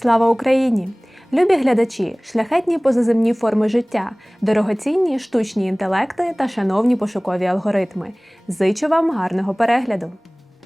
Слава Україні! Любі глядачі, шляхетні позаземні форми життя, дорогоцінні штучні інтелекти та шановні пошукові алгоритми. Зичу вам гарного перегляду!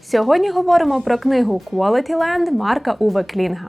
Сьогодні говоримо про книгу Quality Land Марка Уве Клінга.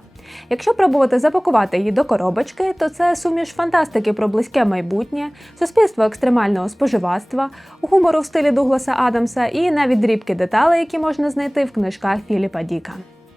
Якщо пробувати запакувати її до коробочки, то це суміш фантастики про близьке майбутнє, суспільство екстремального споживацтва, гумору в стилі Дугласа Адамса і навіть дрібки деталей, які можна знайти в книжках Філіпа Діка.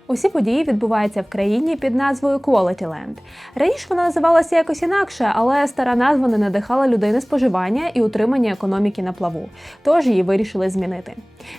Усі події відбуваються в країні під назвою Quality Land. Раніше вона називалася якось інакше, але стара назва не надихала людей на споживання і утримання економіки на плаву, тож її вирішили змінити.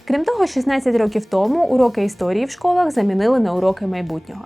Крім того, 16 років тому уроки історії в школах замінили на уроки майбутнього.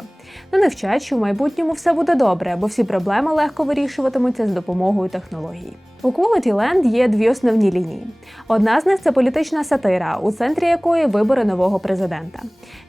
На них вчать, що в майбутньому все буде добре, бо всі проблеми легко вирішуватимуться з допомогою технологій. У Quality Land є дві основні лінії. Одна з них це політична сатира, у центрі якої вибори нового президента.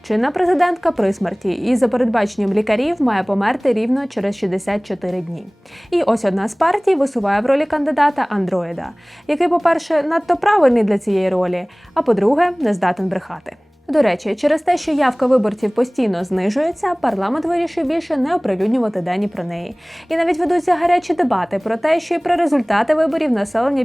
Чинна президентка при смерті і за передбаченням лікарів має померти рівно через 64 дні. І ось одна з партій висуває в ролі кандидата андроїда, який, по-перше, надто правильний для цієї ролі, а по-друге, не здатен брехати. До речі, через те, що явка виборців постійно знижується, парламент вирішив більше не оприлюднювати дані про неї. І навіть ведуться гарячі дебати про те, що і про результати виборів населення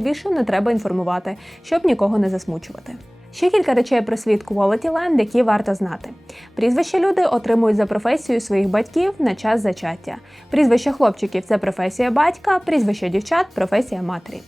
більше не треба інформувати, щоб нікого не засмучувати. Ще кілька речей про світ Quality Land, які варто знати. Прізвища люди отримують за професією своїх батьків на час зачаття. Прізвище хлопчиків це професія батька, прізвище дівчат професія матері.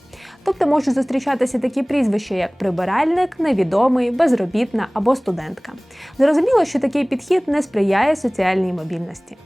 Тобто можуть зустрічатися такі прізвища, як прибиральник, невідомий, безробітна або студентка. Зрозуміло, що такий підхід не сприяє соціальній мобільності.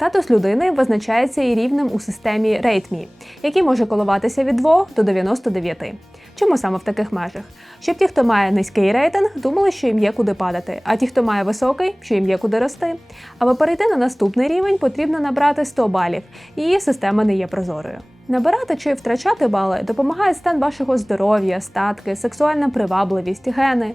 Статус людини визначається і рівнем у системі RateMe, який може коливатися від 2 до 99. Чому саме в таких межах? Щоб ті, хто має низький рейтинг, думали, що їм є куди падати, а ті, хто має високий, що їм є куди рости. Аби перейти на наступний рівень, потрібно набрати 100 балів, і система не є прозорою. Набирати чи втрачати бали допомагає стан вашого здоров'я, статки, сексуальна привабливість, гени,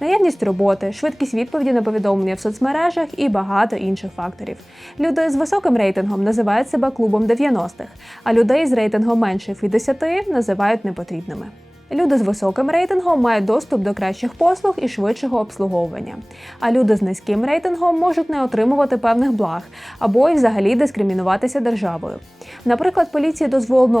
наявність роботи, швидкість відповіді на повідомлення в соцмережах і багато інших факторів. Люди з високим рейтингом називають себе клубом 90-х, а людей з рейтингом менших від 10 називають непотрібними. Люди з високим рейтингом мають доступ до кращих послуг і швидшого обслуговування. А люди з низьким рейтингом можуть не отримувати певних благ або й взагалі дискримінуватися державою. Наприклад, поліції дозволено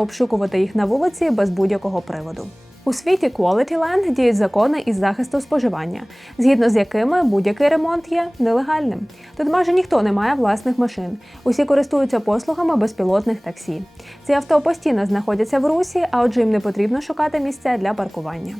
обшукувати їх на вулиці без будь-якого приводу. У світі Quality Land діють закони із захисту споживання, згідно з якими будь-який ремонт є нелегальним. Тут майже ніхто не має власних машин. Усі користуються послугами безпілотних таксі. Ці авто постійно знаходяться в русі, а отже, їм не потрібно шукати місця для паркування.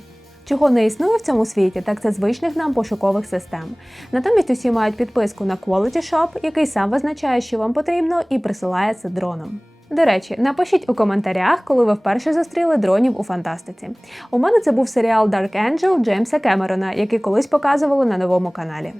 Чого не існує в цьому світі, так це звичних нам пошукових систем. Натомість усі мають підписку на Quality Shop, який сам визначає, що вам потрібно, і присилає це дроном. До речі, напишіть у коментарях, коли ви вперше зустріли дронів у фантастиці. У мене це був серіал Dark Angel Джеймса Кемерона, який колись показували на новому каналі.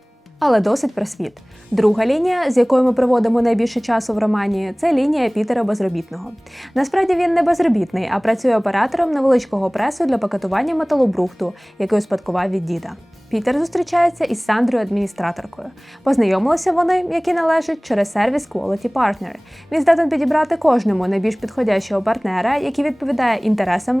Але досить про світ. Друга лінія, з якою ми проводимо найбільше часу в романі, це лінія Пітера Безробітного. Насправді він не безробітний, а працює оператором невеличкого пресу для пакетування металобрухту, який успадкував від діда. Пітер зустрічається із Сандрою адміністраторкою. Познайомилися вони, які належать через сервіс Quality Partner. Він здатен підібрати кожному найбільш підходящого партнера, який відповідає інтересам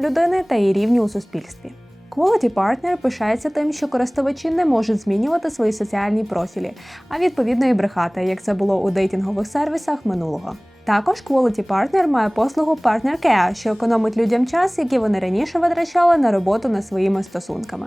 людини та її рівню у суспільстві. Quality Partner пишається тим, що користувачі не можуть змінювати свої соціальні профілі, а відповідно і брехати, як це було у дейтингових сервісах минулого. Також Quality Partner має послугу Partner Care, що економить людям час, який вони раніше витрачали на роботу над своїми стосунками.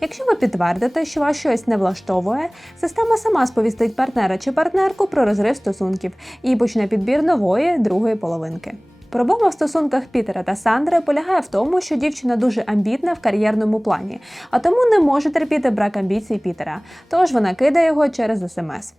Якщо ви підтвердите, що вас щось не влаштовує, система сама сповістить партнера чи партнерку про розрив стосунків і почне підбір нової другої половинки. Проблема в стосунках Пітера та Сандри полягає в тому, що дівчина дуже амбітна в кар'єрному плані, а тому не може терпіти брак амбіцій Пітера, тож вона кидає його через смс.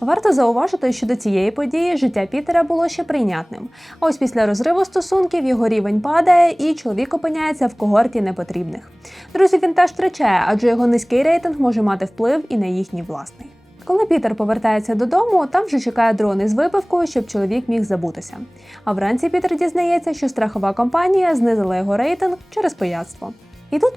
Варто зауважити, що до цієї події життя Пітера було ще прийнятним. А ось після розриву стосунків його рівень падає, і чоловік опиняється в когорті непотрібних. Друзі, він теж втрачає, адже його низький рейтинг може мати вплив і на їхній власний. Коли Пітер повертається додому, там вже чекає дрон із випивкою, щоб чоловік міг забутися. А вранці Пітер дізнається, що страхова компанія знизила його рейтинг через пияцтво. І тут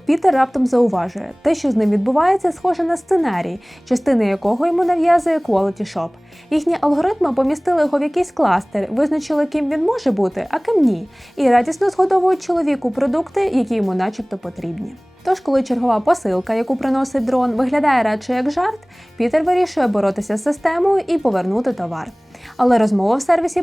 Пітер раптом зауважує, те, що з ним відбувається, схоже на сценарій, частини якого йому нав'язує Quality Shop. Їхні алгоритми помістили його в якийсь кластер, визначили, ким він може бути, а ким ні, і радісно згодовують чоловіку продукти, які йому начебто потрібні. Тож, коли чергова посилка, яку приносить дрон, виглядає радше як жарт, Пітер вирішує боротися з системою і повернути товар. Але розмова в сервісі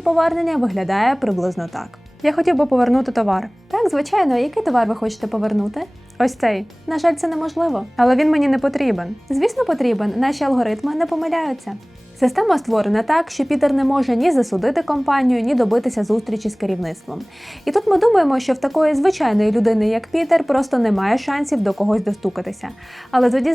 повернення виглядає приблизно так. Я хотів би повернути товар. Так, звичайно, який товар ви хочете повернути? Ось цей. На жаль, це неможливо, але він мені не потрібен. Звісно, потрібен. Наші алгоритми не помиляються. Система створена так, що Пітер не може ні засудити компанію, ні добитися зустрічі з керівництвом. І тут ми думаємо, що в такої звичайної людини, як Пітер, просто немає шансів до когось достукатися. Але тоді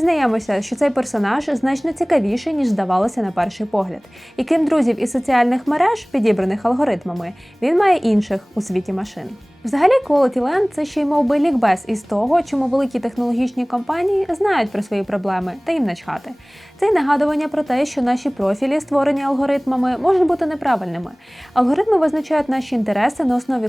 знаємося, що цей персонаж значно цікавіший, ніж здавалося на перший погляд. І крім друзів і соціальних мереж, підібраних алгоритмами, він має інших у світі машин. Взагалі, Quality Land – це ще й мов би лікбез із того, чому великі технологічні компанії знають про свої проблеми та їм начхати. Це й нагадування про те, що наші профілі, створені алгоритмами, можуть бути неправильними. Алгоритми визначають наші інтереси на основі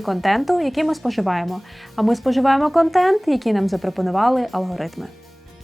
контенту, який ми споживаємо. А ми споживаємо контент, який нам запропонували алгоритми.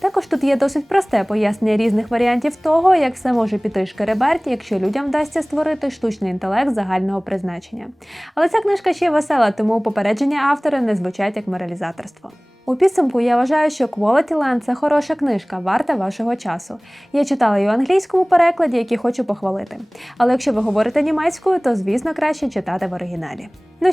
Також тут є досить просте пояснення різних варіантів того, як все може піти шкереберть, якщо людям вдасться створити штучний інтелект загального призначення. Але ця книжка ще весела, тому попередження автора не звучать як моралізаторство. У підсумку я вважаю, що Quality Land – це хороша книжка, варта вашого часу. Я читала її у англійському перекладі, який хочу похвалити. Але якщо ви говорите німецькою, то звісно краще читати в оригіналі. Ну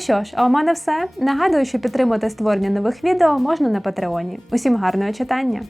що ж, а у мене все. Нагадую, що підтримати створення нових відео можна на Патреоні. Усім гарного читання!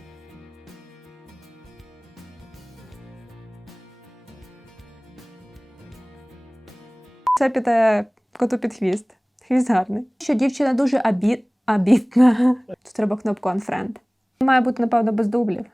Це піде коту під хвіст. Хвіст гарний. Що дівчина дуже абі... абітна. Тут треба кнопку Unfriend. Має бути, напевно, без дублів.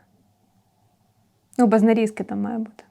Ну, без нарізки там має бути.